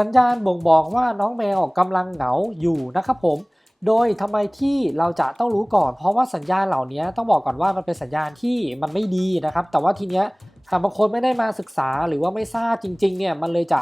สัญญาณบ่งบอกว่าน้องแมวกำลังเหงาอยู่นะครับผม โดยทำไมที่เราจะต้องรู้ก่อน เพราะว่าสัญญาณเหล่านี้ต้องบอกก่อนว่ามันเป็นสัญญาณที่มันไม่ดีนะครับ แต่ว่าทีเนี้ยหากบางคนไม่ได้มาศึกษาหรือว่าไม่ทราบจริงๆเนี่ยมันเลยจะ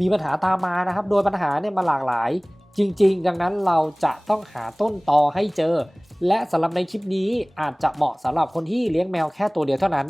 มีปัญหาตามมานะครับ โดยปัญหาเนี่ยมันหลากหลาย จริง ๆ ดังนั้นเราจะต้องหาต้นตอให้เจอ และสำหรับในคลิปนี้อาจจะเหมาะสำหรับคนที่เลี้ยงแมวแค่ตัวเดียวเท่านั้น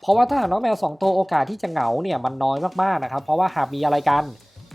เพราะว่าถ้าหากน้องแมว 2 ตัวโอกาสที่จะเหงาเนี่ยมันน้อยมากๆนะครับ เพราะว่าหากมีอะไรกัน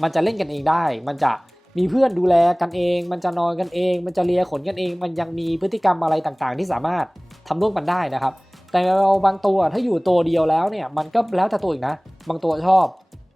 มันจะเล่นกันเองได้ มันจะมีเพื่อนดูแลกันเอง มันจะนอนกันเอง มันจะเลียขนกันเอง มันยังมีพฤติกรรมอะไรต่างๆ ที่สามารถทำร่วมกันได้นะครับ แต่เราบางตัวถ้าอยู่ตัวเดียวแล้วเนี่ย มันก็แล้วแต่ตัวอีกนะ บางตัวชอบ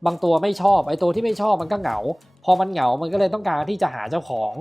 บางตัวไม่ชอบ ไอ้ตัวที่ไม่ชอบมันก็เหงา พอมันเหงา มันก็เลยต้องการที่จะหาเจ้าของ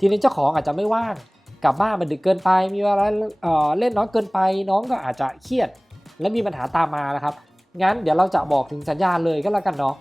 ทีนี้เจ้าของอาจจะไม่ว่าง กลับบ้านมันดึกเกินไป มีเวลาเอ่อเล่นน้อยเกินไป น้องก็อาจจะเครียด และมีปัญหาตามมานะครับ งั้นเดี๋ยวเราจะบอกถึงสัญญาณเลยก็แล้วกันเนาะ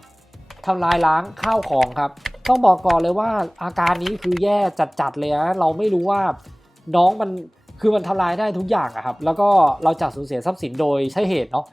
ทำลายล้างข้าวของครับ ต้องบอกก่อนเลยว่าอาการนี้คือแย่จัดๆเลยนะเราไม่รู้ว่าน้องมันคือมันทำลายได้ทุกอย่างอะครับ แล้วก็เราจะสูญเสียทรัพย์สินโดยใช่เหตุเนาะ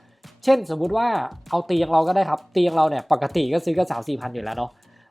เช่นสมมุติว่าเอาเตียงเราก็ได้ครับ เตียงเราเนี่ยปกติก็ซื้อก็สามสี่พันอยู่แล้วเนาะ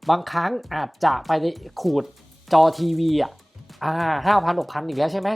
บางครั้งอาจจะไปขูดจอทีวีอะอ่าห้าพันหกพันอีกแล้วใช่ไหม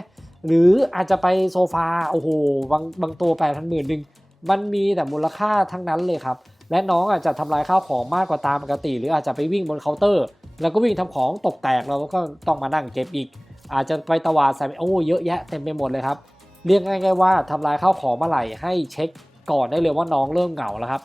หรืออาจจะไปโซฟาโอ้โหบางบางตัวแปดพันหมื่นหนึ่งมันมีแต่มูลค่าทั้งนั้นเลยครับ และน้องอาจจะทำลายข้าวของมากกว่าตามปกติ หรืออาจจะไปวิ่งบนเคาน์เตอร์ แล้วก็วิ่งทำของตกแตกเราก็ต้องมานั่งเก็บอีก อาจจะไปตวาดใส่โอ้เยอะแยะเต็มไปหมดเลยครับเรียกง่ายๆว่าทำลายข้าวของเมื่อไหร่ให้เช็คก่อนได้เลยว่าน้องเริ่มเหงาแล้วครับ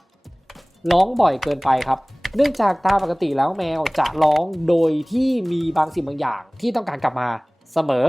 ร้องบ่อยเกินไปครับ เนื่องจากตามปกติแล้วแมวจะร้องโดยที่มีบางสิ่งบางอย่างที่ต้องการกลับมาเสมอ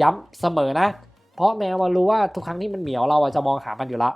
ย้ำเสมอนะ เพราะแมวมันรู้ว่าทุกครั้งที่มันเหมียวเราจะมองหามันอยู่ละ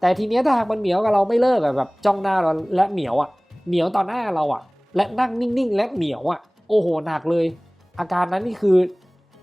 แต่ทีเนี้ยถ้าหากมันเหมียวกับเราไม่เลิกอะแบบจ้องหน้าเราและเหมียวอะเหมียวต่อหน้าเราอะและนั่งนิ่งๆ และเหมียวอะโอ้โหหนักเลย อาการนั้นนี่คือ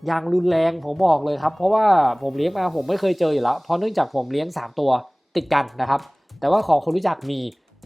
อย่างรุนแรงผมบอกเลยครับ เพราะว่าผมเลี้ยงมาผมไม่เคยเจออยู่แล้ว เพราะเนื่องจากผมเลี้ยง 3 ตัวติดกันนะครับ แต่ว่าของคนรู้จักมี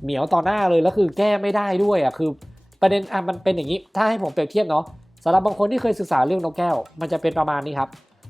เหมียวต่อหน้าเลยแล้วคือแก้ไม่ได้ด้วยอะคือ ประเด็นอะมันเป็นอย่างนี้ ถ้าให้ผมเปรียบเทียบเนาะสำหรับบางคนที่เคยศึกษาเรื่องนกแก้ว มันจะเป็นประมาณนี้ครับ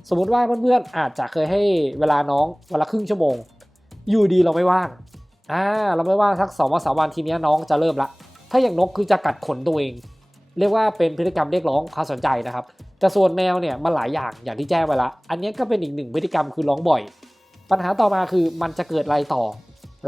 สมมติว่าเพื่อนๆอาจจะเคยให้เวลาน้องเวลาครึ่งชั่วโมง อยู่ดีเราไม่ว่างอ่าเราไม่ว่างสักสองวันสามวันทีนี้น้องจะเริ่มละ ถ้าอย่างนกคือจะกัดขนตัวเอง เรียกว่าเป็นพฤติกรรมเรียกร้องความสนใจนะครับแต่ส่วนแมวเนี่ยมันหลายอย่างอย่างที่แจ้งไปละ อันนี้ก็เป็นอีกหนึ่งพฤติกรรมคือร้องบ่อย ปัญหาต่อมาคือมันจะเกิดอะไรต่อ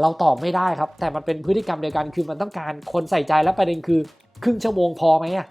เราตอบไม่ได้ครับ แต่มันเป็นพฤติกรรมเดียวกันคือมันต้องการคนใส่ใจและประเด็นคือครึ่งชั่วโมงพอไหมอะ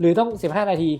หรือต้อง 15 นาที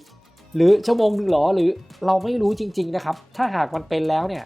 หรือชั่วโมงหนึ่งหรอหรือเราไม่รู้จริง ๆนะครับ ถ้าหากมันเป็นแล้วเนี่ย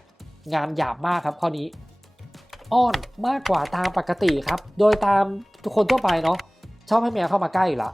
งานหยาบมากครับข้อนี้ อ้อนมากกว่าตามปกติครับ โดยตามทุกคนทั่วไปเนาะชอบให้แมวเข้ามาใกล้อยู่ละ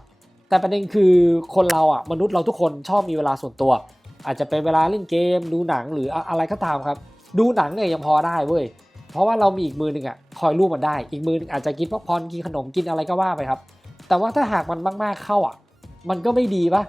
แต่ประเด็นคือคนเราอะมนุษย์เราทุกคนชอบมีเวลาส่วนตัว อาจจะเป็นเวลาเล่นเกม ดูหนังหรืออะไรก็ตามครับ ดูหนังเนี่ยยังพอได้เว้ยเพราะว่าเรามีอีกมือหนึ่งอะคอยรูปมันได้ อีกมือหนึงอาจจะกินพักพรกินขนมกินอะไรก็ว่าไปครับ แต่ว่าถ้าหากมันมากๆเข้าอะมันก็ไม่ดีปะ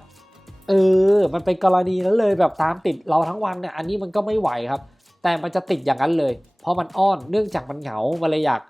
เออ มันเป็นกรณีนั้นเลยแบบตามติดเราทั้งวันเนี่ยอันนี้มันก็ไม่ไหวครับ แต่มันจะติดอย่างนั้นเลย เพราะมันอ้อนเนื่องจากมันเหงามันเลยอยาก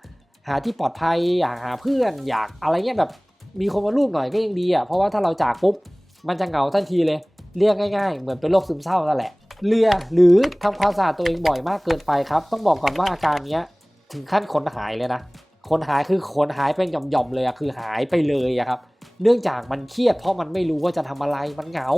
หาที่ปลอดภัยอยากหาเพื่อนอยากอะไรเงี้ยแบบมีคนมาลูบหน่อยก็ยังดีอะเพราะว่าถ้าเราจากปุ๊บมันจะเหงาทันทีเลย เรียกง่ายๆ เหมือนเป็นโรคซึมเศร้านั่นแหละเลียหรือทำความสะอาดตัวเองบ่อยมากเกินไปครับ ต้องบอกก่อนว่าอาการเนี้ยถึงขั้นขนหายเลยนะคนหายคือขนหายเป็นหย่อมๆเลยอะคือหายไปเลยอะครับ เนื่องจากมันเครียดเพราะมันไม่รู้ว่าจะทำอะไรมันเหงา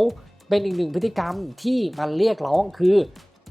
เป็นอีกหนึ่งพฤติกรรมที่มันเรียกร้องคือ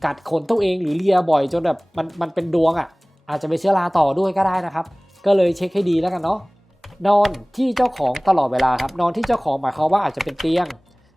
กัดขนตัวเองหรือเลียบ่อยจนแบบมันมันเป็นดวงอะ่ะ อาจจะเป็นเชื้อราต่อด้วยก็ได้นะครับ ก็เลยเช็คให้ดีแล้วกันเนาะนอนที่เจ้าของตลอดเวลาครับ นอนที่เจ้าของหมายความว่าอาจจะเป็นเตียง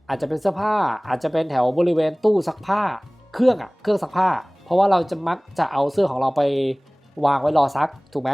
อาจจะเป็นเสื้อผ้า อาจจะเป็นแถวบริเวณตู้ซักผ้า เครื่องอะ่ะเครื่องซักผ้า เพราะว่าเราจะมักจะเอาเสื้อของเราไปวางไว้รอซักถูกไหม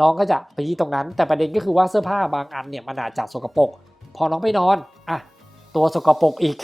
น้องก็จะไปที่ตรงนั้น แต่ประเด็นก็คือว่าเสื้อผ้าบางอันเนี่ยมันอาจจะสกปรกพอน้องไปนอนอะตัวสกปรกอีก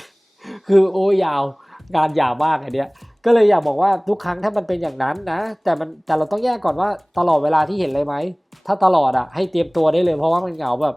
คือโอ้ยาวงานยาวมากไอเนี้ย ก็เลยอยากบอกว่าทุกครั้งถ้ามันเป็นอย่างนั้นนะ แต่มันแต่เราต้องแยกก่อนว่าตลอดเวลาที่เห็นเลยไหม ถ้าตลอดอะให้เตรียมตัวได้เลยเพราะว่ามันเหงาแบบ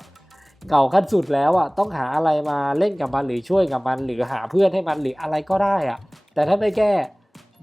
เหงาขั้นสุดแล้วอะต้องหาอะไรมาเล่นกับมันหรือช่วยกับมัน หรือหาเพื่อนให้มันหรืออะไรก็ได้อะ แต่ถ้าไม่แก้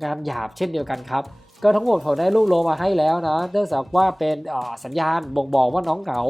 งานหยาบเช่นเดียวกันครับ ก็ทั้งหมดผมได้รูปโลมาให้แล้วนะเนื่องจากว่าเป็นสัญญาณบ่งบอกว่าน้องเหงา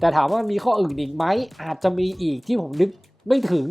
แต่ถามว่ามีข้ออื่นอีกไหมอาจจะมีอีกที่ผมนึกไม่ถึง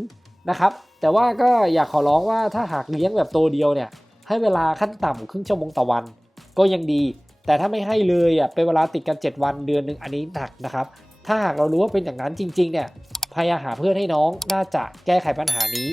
นะครับแต่ว่าก็อยากขอร้องว่าถ้าหากเลี้ยงแบบตัวเดียวเนี่ย ให้เวลาขั้นต่ำครึ่งชั่วโมงต่อวัน ก็ยังดี แต่ถ้าไม่ให้เลยอะเป็นเวลาติดกัน 7 วันเดือนหนึ่งอันนี้หนักนะครับ ถ้าหากเรารู้ว่าเป็นอย่างนั้นจริง ๆ เนี่ยพพยายามหาเพื่อนให้น้องน่าจะแก้ไขปัญหานี้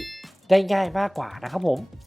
ได้ง่ายมากกว่านะครับผม